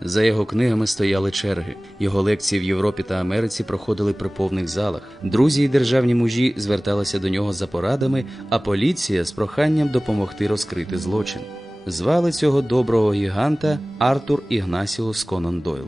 За його книгами стояли черги. Його лекції в Європі та Америці проходили при повних залах. Друзі і державні мужі зверталися до нього за порадами, а поліція з проханням допомогти розкрити злочин. Звали цього доброго гіганта Артур Ігнасіус Конан Дойл.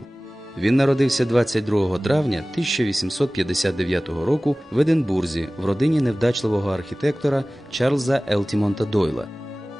Він народився 22 травня 1859 року в Единбурзі в родині невдачливого архітектора Чарльза Елтімонта Дойла.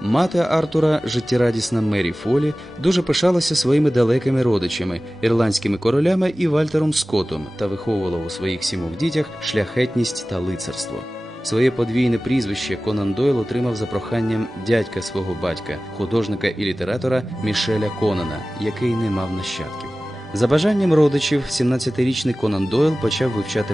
Мати Артура, життєрадісна Мері Фолі, дуже пишалася своїми далекими родичами, ірландськими королями і Вальтером Скоттом та виховувала у своїх сімох дітях шляхетність та лицарство. Своє подвійне прізвище Конан Дойл отримав за проханням дядька свого батька, художника і літератора Мішеля Конана, який не мав нащадків. За бажанням родичів, 17-річний Конан Дойл почав вивчати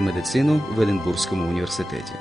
медицину в Единбурзькому університеті.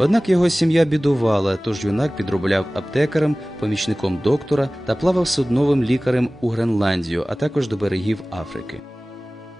Однак його сім'я бідувала, тож юнак підробляв аптекарем, помічником доктора та плавав судновим лікарем у Гренландію, а також до берегів Африки.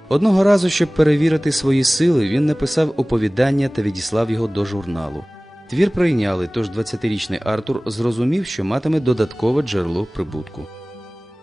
Одного разу, щоб перевірити свої сили, він написав оповідання та відіслав його до журналу. Твір прийняли, тож 20-річний Артур зрозумів, що матиме додаткове джерело прибутку.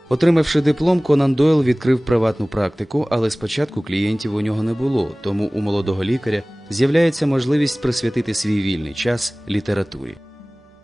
Отримавши диплом, Конан Дойл відкрив приватну практику, але спочатку клієнтів у нього не було, тому у молодого лікаря з'являється можливість присвятити свій вільний час літературі.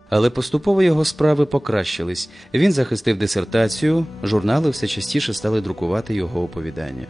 Але поступово його справи покращились. Він захистив дисертацію, журнали все частіше стали друкувати його оповідання.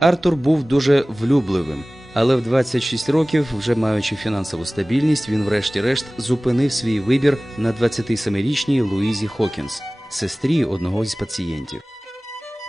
Артур був дуже влюбливим, але в 26 років, вже маючи фінансову стабільність, він, врешті-решт, зупинив свій вибір на 27-річній Луїзі Хокінс, сестрі одного із пацієнтів.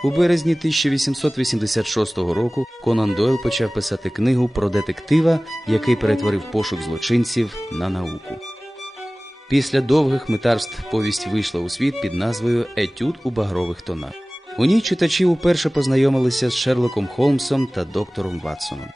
У березні 1886 року Конан Дойл почав писати книгу про детектива, який перетворив пошук злочинців на науку. Після довгих метарств повість вийшла у світ під назвою Етюд у багрових тонах. У ній читачі уперше познайомилися з Шерлоком Холмсом та доктором Ватсоном.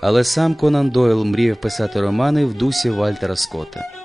Але сам Конан Дойл мріяв писати романи в дусі Вальтера Скотта.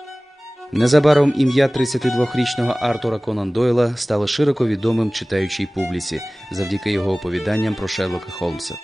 Незабаром ім'я 32-річного Артура Конан Дойла стало широко відомим читаючій публіці завдяки його оповіданням про Шерлока Холмса.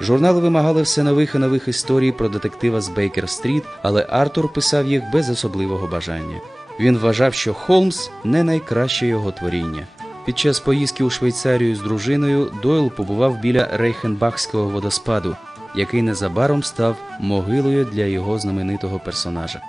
Журнали вимагали все нових і нових історій про детектива з Бейкер-стріт, але Артур писав їх без особливого бажання. Він вважав, що Холмс не найкраще його творіння. Під час поїздки у Швейцарію з дружиною Дойл побував біля Рейхенбахського водоспаду, який незабаром став могилою для його знаменитого персонажа.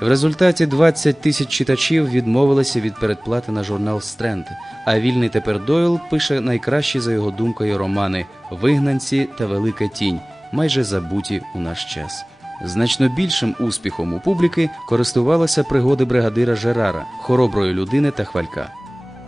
В результаті 20 тисяч читачів відмовилися від передплати на журнал Стренд, а вільний тепер Дойл пише найкращі за його думкою романи Вигнанці та Велика тінь, майже забуті у наш час. Значно більшим успіхом у публіки користувалися пригоди бригадира Жерара, хороброї людини та хвалька.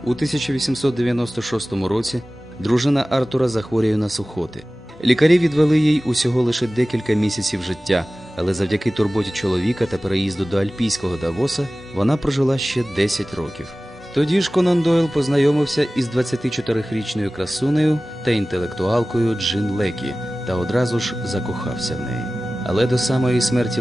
У 1896 році дружина Артура захворює на сухоти. Лікарі відвели їй усього лише декілька місяців життя, але завдяки турботі чоловіка та переїзду до Альпійського Давоса вона прожила ще 10 років. Тоді ж Конан Дойл познайомився із 24-річною красунею та інтелектуалкою Джин Лекі та одразу ж закохався в неї. Але до самої смерті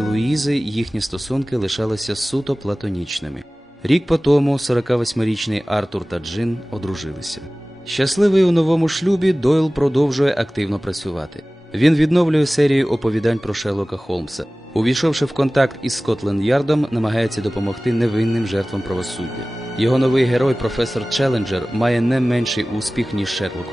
Луїзи їхні стосунки лишалися суто платонічними. Рік по тому 48-річний Артур та Джин одружилися. Щасливий у новому шлюбі, Дойл продовжує активно працювати. Він відновлює серію оповідань про Шерлока Холмса. Увійшовши в контакт із Скотленд Ярдом, намагається допомогти невинним жертвам правосуддя. Його новий герой, професор Челленджер, має не менший успіх, ніж Шерлок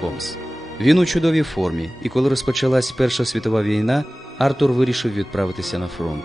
Холмс. Він у чудовій формі, і коли розпочалась Перша світова війна, Артур вирішив відправитися на фронт.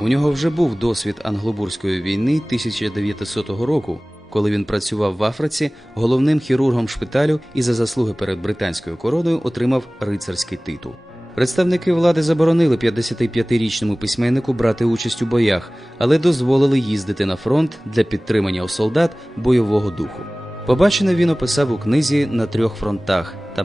У нього вже був досвід англобурської війни 1900 року, коли він працював в Африці головним хірургом шпиталю і за заслуги перед британською короною отримав рицарський титул. Представники влади заборонили 55-річному письменнику брати участь у боях, але дозволили їздити на фронт для підтримання у солдат бойового духу. Побачене він описав у книзі на трьох фронтах та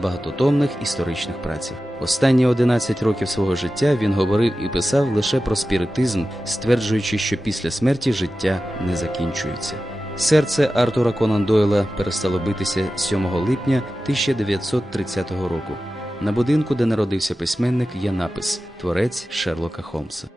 багатотомних історичних працях. Останні 11 років свого життя він говорив і писав лише про спіритизм, стверджуючи, що після смерті життя не закінчується. Серце Артура Конан Дойла перестало битися 7 липня 1930 року. На будинку, де народився письменник, є напис Творець Шерлока Холмса.